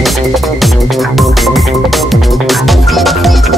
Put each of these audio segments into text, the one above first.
Thank you.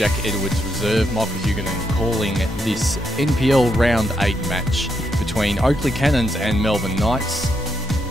Jack Edwards Reserve. Michael Huguenin calling this NPL Round 8 match between Oakleigh Cannons and Melbourne Knights.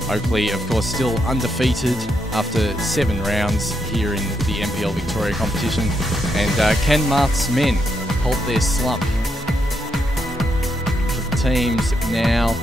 Oakleigh, of course, still undefeated after seven rounds here in the NPL Victoria competition. And uh, Ken Marth's men halt their slump. The teams now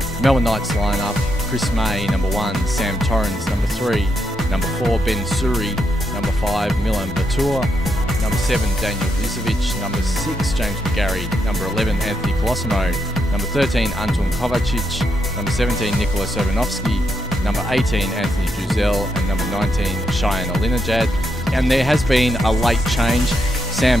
Melbourne Knights line up Chris May, number one, Sam Torrens, number three, number four, Ben Suri, number five, Milan Batur, number seven, Daniel Vizovic, number six, James McGarry, number 11, Anthony Colosimo, number 13, Anton Kovacic, number 17, Nikola Sobanovsky, number 18, Anthony Juzel, and number 19, Cheyenne Olinajad. And there has been a late change. Sam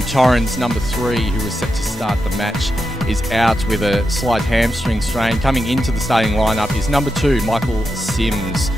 Torrens, number three, who was set to start the match, is out with a slight hamstring strain. Coming into the starting lineup is number two, Michael Sims.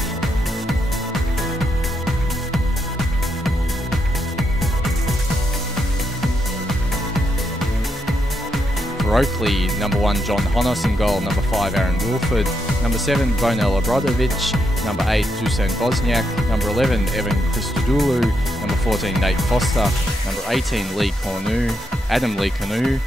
Oakleigh, number one, John Honos in goal. Number five, Aaron Wilford. Number seven, Bonel Obradovic. Number eight, Dusan Bosniak. Number 11, Evan Christodoulou. Number 14, Nate Foster. Number 18, Lee Cornu. Adam Lee Cornu.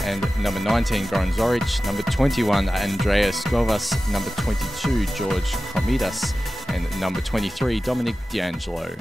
And number 19, Goran Zoric. Number 21, Andreas Govas. Number 22, George Kromidas. And number 23, Dominic D'Angelo.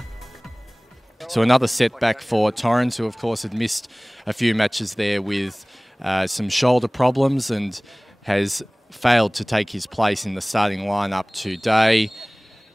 So another setback for Torrens, who of course had missed a few matches there with uh, some shoulder problems and has failed to take his place in the starting lineup today.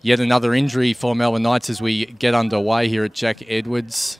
Yet another injury for Melbourne Knights as we get underway here at Jack Edwards.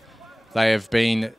They have been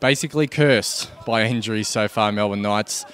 basically cursed by injuries so far, Melbourne Knights.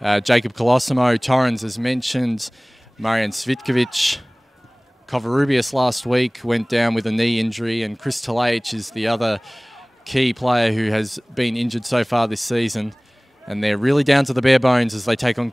Uh, Jacob Colosimo, Torrens as mentioned, Marian Svitkovic, Kovarubius last week went down with a knee injury, and Chris Talach is the other key player who has been injured so far this season. And they're really down to the bare bones as they take on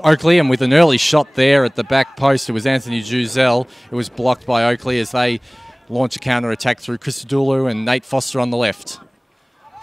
Oakleigh. And with an early shot there at the back post, it was Anthony Juzel. It was blocked by Oakleigh as they launch a counter attack through Christodoulou and Nate Foster on the left.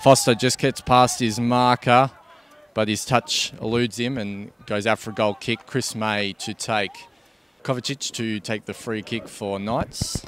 Foster just gets past his marker, but his touch eludes him and goes out for a goal kick. Chris May to take Kovacic to take the free kick for Knights.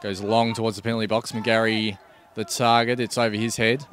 Goes long towards the penalty box. McGarry, the target. It's over his head.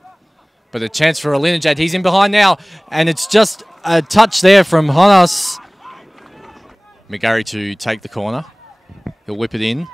But a chance for Olinajad. He's in behind now. And it's just a touch there from Honos. McGarry to take the corner. He'll whip it in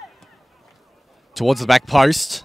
towards the back post.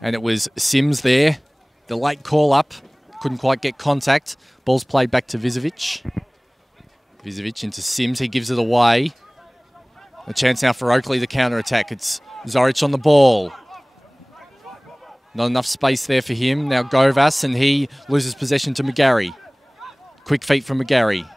And it was Sims there. The late call up. Couldn't quite get contact. Ball's played back to Vizovic. Vizovic into Sims. He gives it away. A chance now for Oakleigh to counter attack. It's Zoric on the ball. Not enough space there for him. Now Govas, and he loses possession to McGarry. Quick feet from McGarry.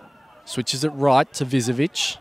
Switches it right to Vizovic.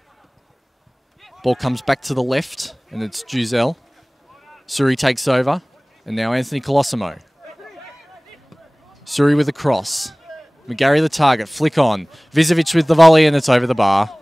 Ball comes back to the left, and it's Juzel. Suri takes over, and now Anthony Colosimo. Suri with a cross. McGarry the target, flick on. Vizovic with the volley, and it's over the bar.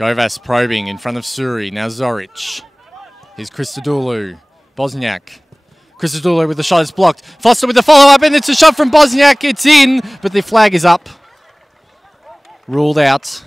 Govas probing in front of Suri. Now Zoric. Here's Christodoulou. Bosniak. Christodoulou with the shot is blocked. Foster with the follow-up, and it's a shot from Bosniak. It's in, but the flag is up. Ruled out.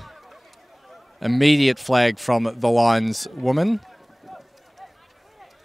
Immediate flag from the Lions woman.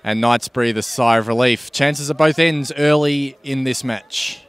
And Knights breathe a sigh of relief. Chances at both ends early in this match.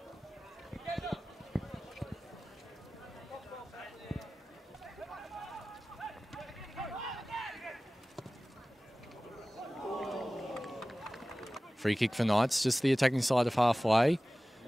Free kick for Knights, just the attacking side of halfway.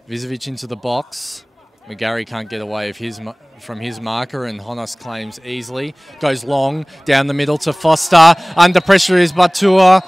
Vizovic into the box. McGarry can't get away of his from his marker, and Honos claims easily. Goes long down the middle to Foster. Under pressure is Batua.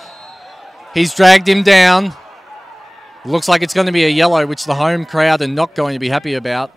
He's dragged him down. Looks like it's going to be a yellow, which the home crowd are not going to be happy about.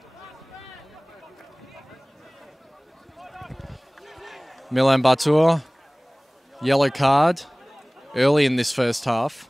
Milan Batur, yellow card early in this first half.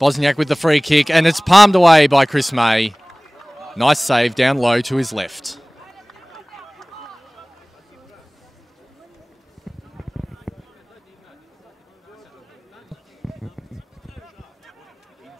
Bosniak with the free kick, and it's palmed away by Chris May. Nice save down low to his left.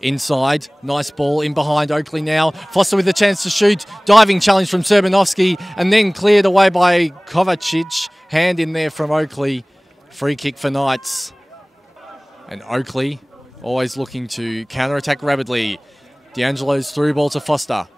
Inside, nice ball in behind Oakleigh now. Foster with a chance to shoot. Diving challenge from Serbanovsky and then cleared away by Kovacic. Hand in there from Oakleigh. Free kick for Knights. And Oakleigh always looking to counter attack rapidly. D'Angelo's through ball to Foster.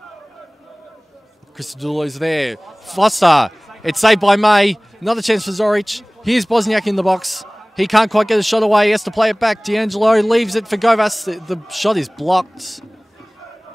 Christodoulou's there. Foster. It's saved by May. Another chance for Zoric. Here's Bosniak in the box. He can't quite get a shot away. He has to play it back. D'Angelo leaves it for Govas. The, the shot is blocked.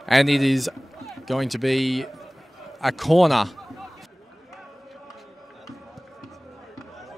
And it is going to be a corner.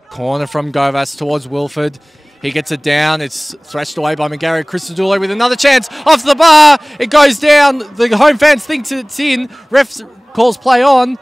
Corner from Govas towards Wilford. He gets it down. It's thrashed away by McGarry. Christodoulou with another chance. Off the bar. It goes down. The home fans think it's in. Ref calls play on.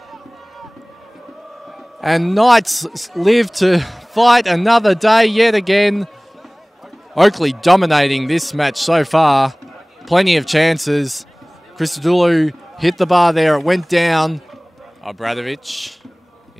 And Knights live to fight another day yet again. Oakleigh dominating this match so far. Plenty of chances. Christodoulou hit the bar there. It went down. Obradovic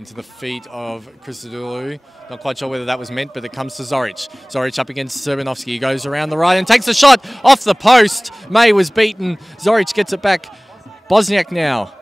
into the feet of Christodoulou. Not quite sure whether that was meant, but it comes to Zoric. Zoric up against Serbanovsky. He goes around the right and takes a shot off the post. May was beaten. Zoric gets it back. Bosniak now.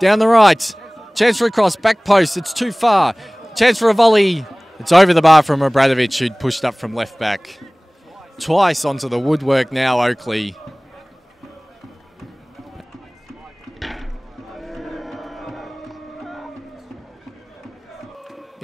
Down the right. Chance for a cross. Back post. It's too far. Chance for a volley. It's over the bar from Obradovic, who'd pushed up from left back. Twice onto the woodwork now, Oakleigh.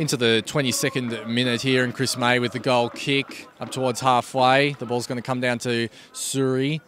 Into the 22nd minute here, and Chris May with the goal kick up towards halfway. The ball's going to come down to Suri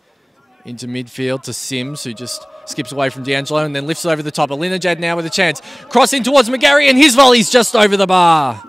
into midfield to Sims, who just skips away from D'Angelo and then lifts over the top. Alinajad now with a chance. Crossing towards McGarry, and his volley's just over the bar.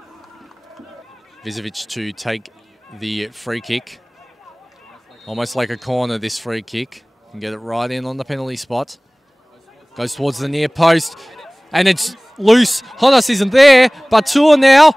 Vizovic to take the free kick. Almost like a corner, this free kick. Can get it right in on the penalty spot. Goes towards the near post. And it's loose. Honos isn't there. Batur now.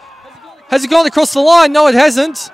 Has it gone across the line? No, it hasn't.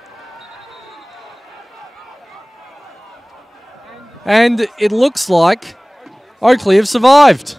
And it looks like Oakleigh have survived.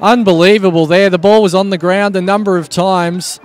Unbelievable there. The ball was on the ground a number of times.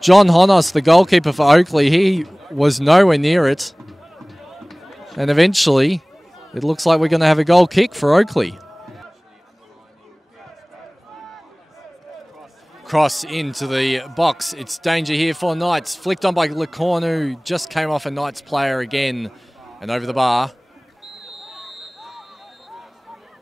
John Honos, the goalkeeper for Oakleigh, he was nowhere near it. And eventually, it looks like we're going to have a goal kick for Oakleigh. Cross into the box. It's danger here for Knights. Flicked on by Lecornu. Just came off a Knights player again. And over the bar.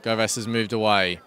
Govas has moved away.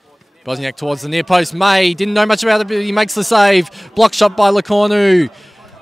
Bosniak towards the near post. May didn't know much about it, but he makes the save. Block shot by Lecornu.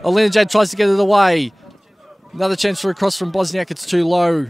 Alinajad tries to get it away. Another chance for a cross from Bosniak. It's too low.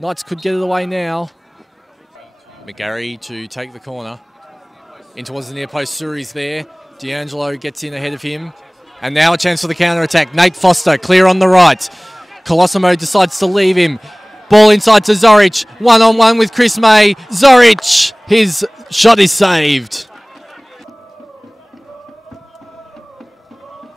Knights could get it away now. McGarry to take the corner. In towards the near post. Suri's there. D'Angelo gets in ahead of him. And now a chance for the counter attack. Nate Foster clear on the right. Colosimo decides to leave him. Ball inside to Zoric. One on one with Chris May. Zoric, his shot is saved.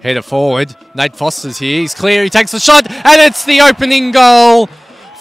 Header forward. Nate Foster's here. He's clear. He takes the shot, and it's the opening goal.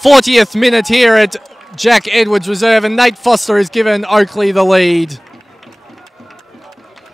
40th minute here at Jack Edwards Reserve, and Nate Foster has given Oakleigh the lead.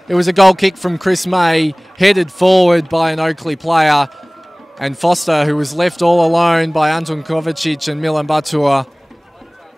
It was a goal kick from Chris May, headed forward by an Oakleigh player. And Foster, who was left all alone by Anton Kovacic and Milan Batur,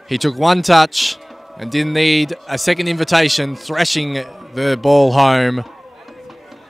he took one touch and didn't need a second invitation, thrashing the ball home.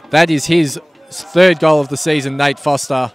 That is his third goal of the season, Nate Foster.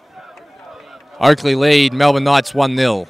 Oakleigh lead, Melbourne Knights 1 0.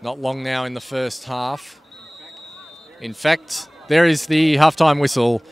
Not long now in the first half. In fact, there is the halftime whistle.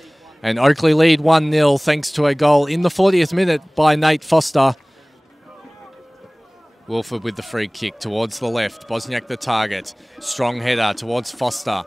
And Oakleigh lead 1 0 thanks to a goal in the 40th minute by Nate Foster. Wilford with the free kick towards the left. Bosniak the target. Strong header towards Foster.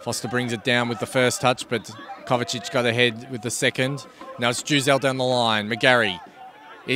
Foster brings it down with the first touch, but Kovacic got ahead with the second. Now it's Juzel down the line. McGarry.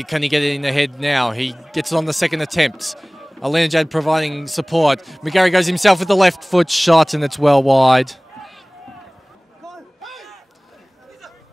Can he get it in the head now? He gets it on the second attempt. Alinajad providing support. McGarry goes himself with the left foot shot and it's well wide.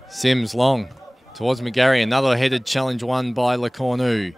Sims long towards McGarry. Another headed challenge won by Lecornu.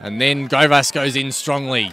And then Govas goes in strongly.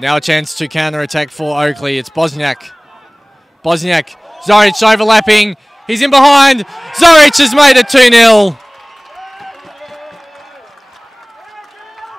Now a chance to counter attack for Oakleigh. It's Bosniak. Bosniak. Zoric overlapping. He's in behind. Zoric has made it 2 0.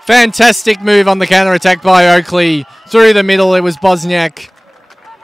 Fantastic move on the counter attack by Oakleigh. Through the middle, it was Bosniak.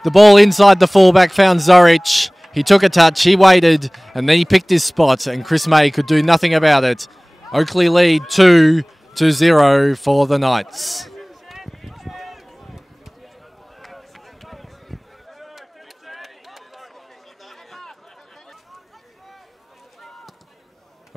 The ball inside the fullback found Zoric. He took a touch, he waited, and then he picked his spot, and Chris May could do nothing about it. Oakleigh lead 2 to 0 for the Knights.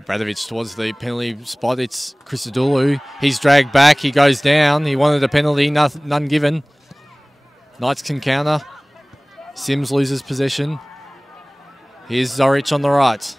Bradovic towards the penalty spot. It's Christodoulou. He's dragged back. He goes down. He wanted a penalty. None, given. Knights can counter. Sims loses possession. Here's Zoric on the right.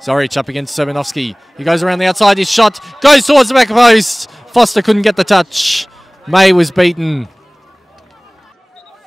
Zoric up against Serbanovsky. He goes around the outside. His shot goes towards the back of post. Foster couldn't get the touch. May was beaten.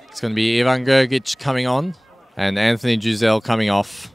It's going to be Ivan Gergic coming on and Anthony Juzel coming off.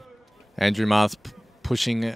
Andrew Marth pushing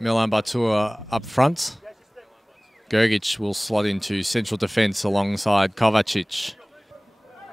Milan Batua up front. Gergic will slot into central defence alongside Kovacic.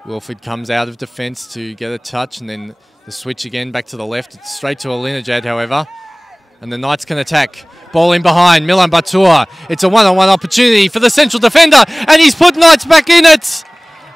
Wilford comes out of defence to get a touch and then the switch again back to the left. It's straight to Alinajad, however. And the Knights can attack. Ball in behind. Milan Batua. It's a one-on-one opportunity for the central defender. And he's put Knights back in it.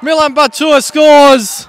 Milan Batua scores.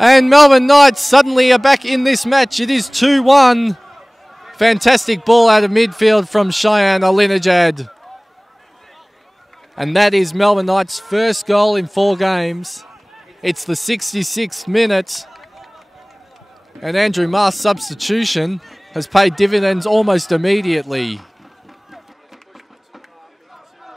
And Melbourne Knights suddenly are back in this match. It is 2 1. Fantastic ball out of midfield from Cheyenne Alinajad. And that is Melbourne Knights' first goal in four games. It's the 66th minute. And Andrew Marth's substitution has paid dividends almost immediately.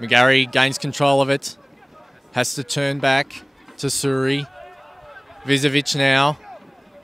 McGarry gains control of it. Has to turn back to Suri. Vizovic now.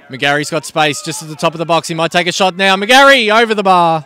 McGarry's got space just at the top of the box. He might take a shot now. McGarry over the bar.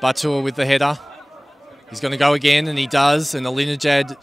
Batua with the header. He's going to go again, and he does. And Alinajad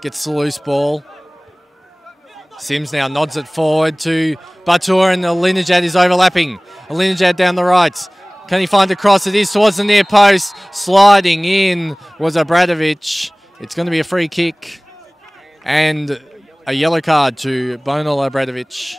gets the loose ball. Sims now nods it forward to Batua, and Alinajad is overlapping. Alinajad down the right. Can he find the cross? It is towards the near post. Sliding in was Obradovic. It's going to be a free kick. And a yellow card to Bonal Obradovic.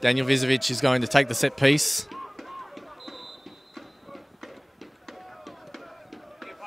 Daniel Vizovic is going to take the set piece.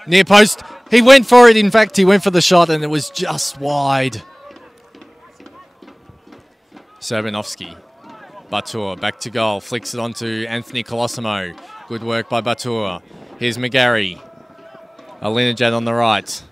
Near post. He went for it. In fact, he went for the shot and it was just wide. Serbanovsky. Batur back to goal. Flicks it onto Anthony Colosimo. Good work by Batur. Here's McGarry. Alinajad on the right.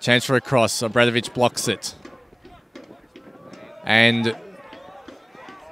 Chance for a cross. Obradovic blocks it and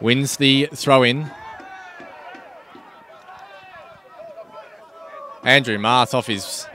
wins the throw in. Andrew Marth off his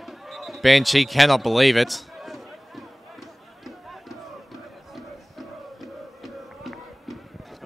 bench. He cannot believe it.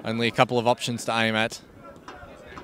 Only a couple of options to aim at.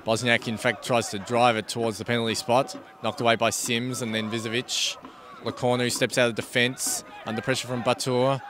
Bosniak, in fact, tries to drive it towards the penalty spot. Knocked away by Sims and then Vizovic. Lecornu steps out of defence under pressure from Batur.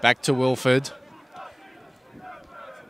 Back to Wilford.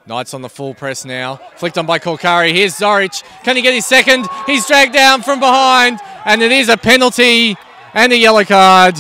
Knights on the full press now. Flicked on by Korkari. Here's Zoric. Can he get his second? He's dragged down from behind. And it is a penalty and a yellow card.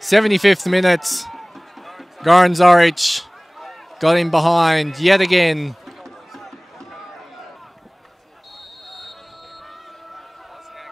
75th minute. Goran Zoric got him behind yet again.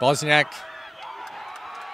Bosniak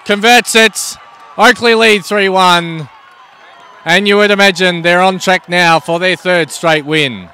converts it. Oakleigh lead 3 1. And you would imagine they're on track now for their third straight win.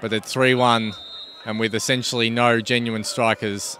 But at 3 1, and with essentially no genuine strikers,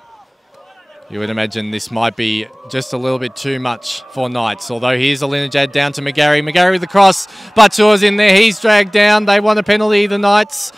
you would imagine this might be just a little bit too much for Knights. Although here's Alinajad down to McGarry. McGarry with the cross. Batua's in there. He's dragged down. They want a penalty, the Knights.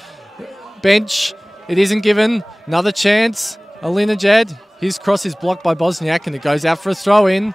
Bench it isn't given. Another chance. Alinajad. His cross is blocked by Bosniak and it goes out for a throw in.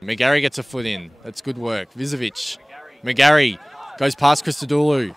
McGarry gets a foot in. That's good work. Vizovic. McGarry goes past Christodoulou.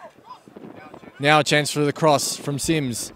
Now a chance for the cross from Sims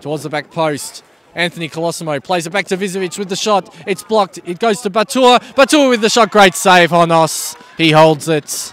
towards the back post. Anthony Colosimo plays it back to Vizovic with the shot. It's blocked. It goes to Batua. Batua with the shot. Great save on us. He holds it.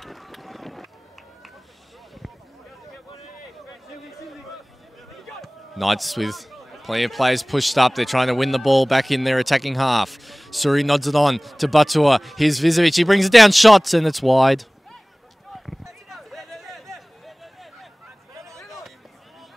Knights with plenty of players pushed up. They're trying to win the ball back in their attacking half. Suri nods it on to Batua. Here's Vizovic. He brings it down shots and it's wide.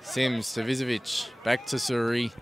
Sims to Vizovic. Back to Suri.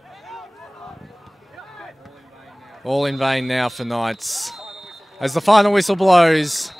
All in vain now for Knights. As the final whistle blows,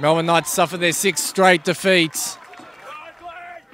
Melbourne Knights suffer their sixth straight defeat.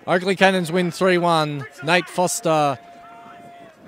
Oakleigh Cannons win 3-1. Nate Foster,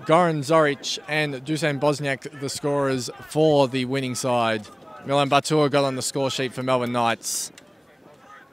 Goran Zoric and Dusan Bosniak the scorers for the winning side. Milan Batua got on the score sheet for Melbourne Knights.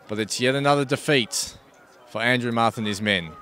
But it's yet another defeat for Andrew Marth and his men.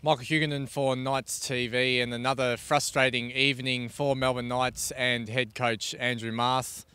Michael Huguenin for Knights TV and another frustrating evening for Melbourne Knights and head coach Andrew Marth.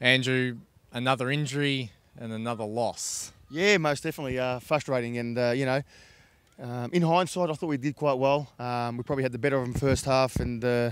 Andrew, another injury and another loss. Yeah, most definitely uh, frustrating. And, uh, you know, um, in hindsight, I thought we did quite well. Um, we probably had the better of them first half and uh,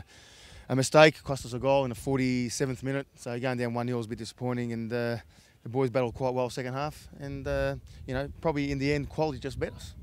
a mistake cost us a goal in the 47th minute. So going down 1 0 was a bit disappointing. And uh, the boys battled quite well second half. And, uh, you know, probably in the end, quality just beat us.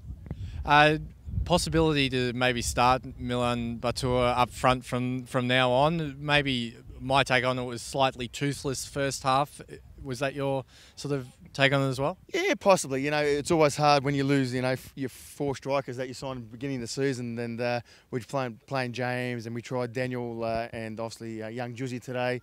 Uh, possibility to maybe start Milan Batua up front from from now on. Maybe my take on it was slightly toothless first half. Was that your sort of take on it as well? Yeah, possibly. You know, it's always hard when you lose. You know, your four strikers that you signed at the beginning of the season, and uh, we're playing playing James, and we tried Daniel uh, and obviously uh, young Juicy today.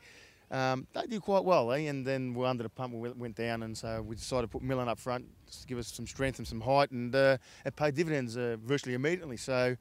Um, they did quite well, eh? and then we're under the pump, we went down, and so we decided to put Milan up front to give us some strength and some height, and uh, it paid dividends uh, virtually immediately. So,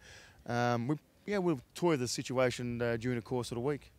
um, we, yeah, we'll toy the situation uh, during the course of the week.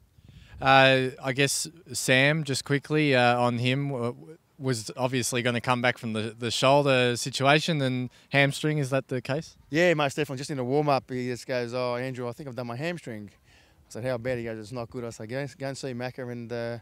Uh, I guess Sam, just quickly uh, on him, was obviously going to come back from the, the shoulder situation and hamstring. Is that the case? Yeah, most definitely. Just in the warm up, he just goes, "Oh, Andrew, I think I've done my hamstring." I said, how bad? He goes, it's not good. I said, go, go and see Macca. And uh,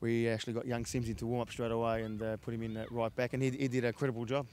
we actually got young Simsy to warm up straight away and uh, put him in right back. And he, he did a credible job.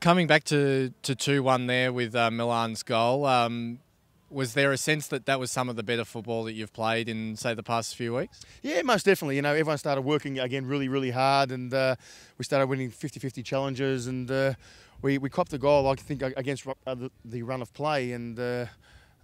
Coming back to 2-1 there with uh, Milan's goal, um, was there a sense that that was some of the better football that you've played in, say, the past few weeks? Yeah, most definitely. You know, everyone started working again really, really hard, and uh, we started winning 50-50 challenges, and uh, we we copped a goal, I think, against uh, the, the, run of play, and uh,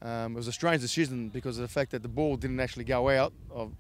um, it was a strange decision because of the fact that the ball didn't actually go out of,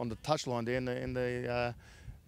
on the touchline there, and the, and the, uh,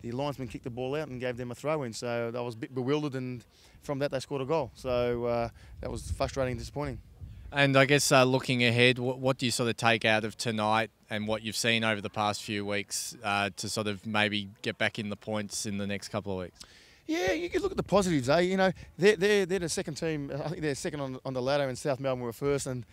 the linesman kicked the ball out and gave them a throw in. So I was a bit bewildered, and from that they scored a goal. So uh, that was frustrating and disappointing. And I guess uh, looking ahead, what, what, do you sort of take out of tonight and what you've seen over the past few weeks uh, to sort of maybe get back in the points in the next couple of weeks? Yeah, you can look at the positives, eh? You know, they're, they're, they're the second team. I think they're second on, on the ladder, and South Melbourne were first. And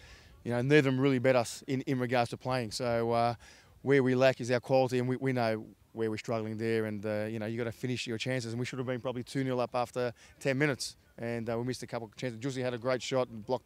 you know, neither of them really bet us in, in regards to playing. So uh, where we lack is our quality, and we, we know where we're struggling there. And uh, you know, you got to finish your chances. And we should have been probably two 0 up after 10 minutes, and uh, we missed a couple of chances. Juicy had a great shot and blocked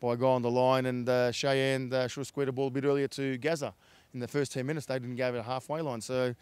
by a guy on the line, and uh, Cheyenne uh, should have squared a ball a bit earlier to Gaza. In the first 10 minutes, they didn't give it a halfway line. So yeah,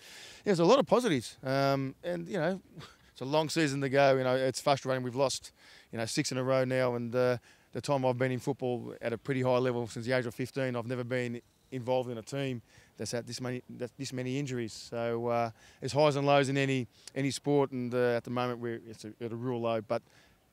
there's a lot of positives. Um, and, you know, it's a long season to go. You know, it's frustrating. We've lost, you know, six in a row now, and uh, the time I've been in football at a pretty high level since the age of 15, I've never been involved in a team that's had this many this many injuries. So uh, it's highs and lows in any any sport, and uh, at the moment we're it's a, at a real low. But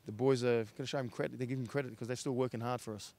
the boys are going to show them credit. They give him credit because they're still working hard for us.